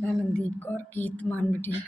ਮੈਂ ਮਨਦੀਪ ਕੌਰ ਕੀਰਤਮਾਨ ਬੁਟੀਕ।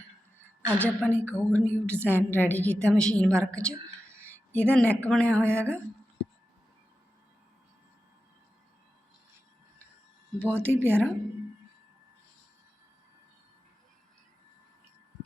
ਅੱਜ ਆਪਾਂ ਨੇ ਇੱਕ ਹੋਰ ਨਿਊ ਡਿਜ਼ਾਈਨ ਰੈਡੀ ਕੀਤਾ ਮਸ਼ੀਨ ਵਰਕ 'ਚ। ਇਹਦਾ ਨੈਕ ਬਣਿਆ ਹੋਇਆ ਹੈਗਾ। ਬਹੁਤ ਹੀ ਪਿਆਰਾ।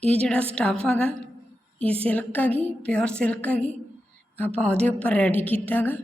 ਇਹ ਜਿਹੜਾ ਸਟਾਫ ਹੈਗਾ, ਇਹ ਸਿਲਕ ਹੈਗੀ ਪਿਓਰ ਸਿਲਕ ਹੈਗੀ। ਆਪਾਂ ਉਹਦੇ ਉੱਪਰ ਰੈਡੀ ਕੀਤਾ ਹੈਗਾ।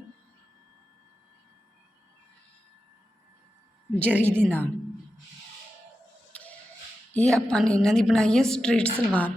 ਜਰੀ ਦੇ ਨਾਲ। ਇਹ ਆਪਾਂ ਨੇ ਇਹਨਾਂ ਦੀ ਬਣਾਈ ਹੈ ਸਟ੍ਰੇਟ ਸਲਵਾਰ।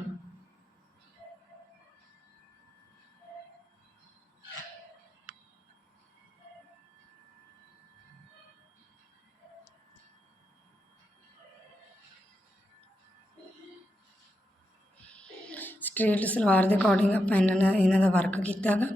ਸਟ੍ਰੇਟ ਸਲਵਾਰ ਦੇ ਅਕੋਰਡਿੰਗ ਆਪਾਂ ਇਹਨਾਂ ਦਾ ਇਹਨਾਂ ਦਾ ਵਰਕ ਕੀਤਾ ਹੈਗਾ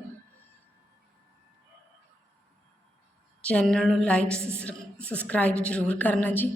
ਚੈਨਲ ਨੂੰ ਲਾਈਕ ਸਬਸਕ੍ਰਾਈਬ ਜ਼ਰੂਰ ਕਰਨਾ ਜੀ।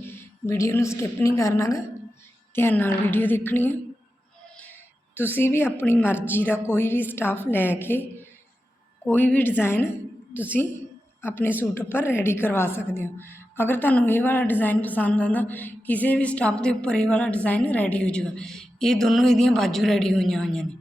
ਵੀਡੀਓ ਨੂੰ ਸਕਿਪ ਨਹੀਂ ਕਰਨਾ ਗਾ ਧਿਆਨ ਨਾਲ ਵੀਡੀਓ ਦੇਖਣੀ ਹੈ ਤੁਸੀਂ ਵੀ ਆਪਣੀ ਮਰਜ਼ੀ ਦਾ ਕੋਈ ਵੀ ਸਟਾਫ ਲੈ ਕੇ ਕੋਈ ਵੀ ਡਿਜ਼ਾਈਨ ਤੁਸੀਂ ਆਪਣੇ ਸੂਟ ਉੱਪਰ ਰੈਡੀ ਕਰਵਾ ਸਕਦੇ ਹੋ। ਅਗਰ ਤੁਹਾਨੂੰ ਇਹ ਵਾਲਾ ਡਿਜ਼ਾਈਨ ਪਸੰਦ ਆਉਂਦਾ, ਕਿਸੇ ਵੀ ਸਟਾਫ ਦੇ ਉੱਪਰ ਇਹ ਵਾਲਾ ਡਿਜ਼ਾਈਨ ਰੈਡੀ ਹੋ ਜਾਊਗਾ। ਇਹ ਦੋਨੋਂ ਇਹਦੀਆਂ ਬਾਜੂ ਰੈਡੀ ਹੋਈਆਂ ਹੋਈਆਂ ਨੇ।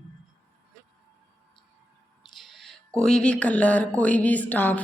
ਕੋਈ ਵੀ ਕਲਰ, ਕੋਈ ਵੀ ਸਟਾਫ,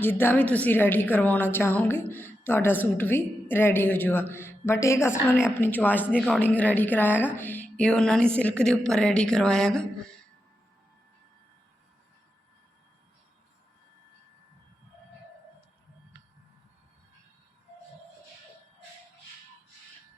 ਜਿੱਦਾਂ ਵੀ ਤੁਸੀਂ ਰੈਡੀ ਕਰਵਾਉਣਾ ਚਾਹੋਗੇ, ਤੁਹਾਡਾ ਸੂਟ ਵੀ ਰੈਡੀ ਹੋ ਜਾਊਗਾ। ਬਟ ਇਹ ਕਸਟਮਰ ਨੇ ਆਪਣੀ ਚੁਆਇਸ ਦੇ ਅਕੋਰਡਿੰਗ ਰੈਡੀ ਕਰਾਇਆ ਹੈਗਾ। ਇਹ ਉਹਨਾਂ ਨੇ ਸਿਲਕ ਦੇ ਉੱਪਰ ਰੈਡੀ ਕਰਵਾਇਆ ਹੈਗਾ।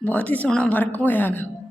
ਬਹੁਤ ਹੀ ਸੋਹਣਾ ਵਰਕ ਹੋਇਆ ਹੈਗਾ।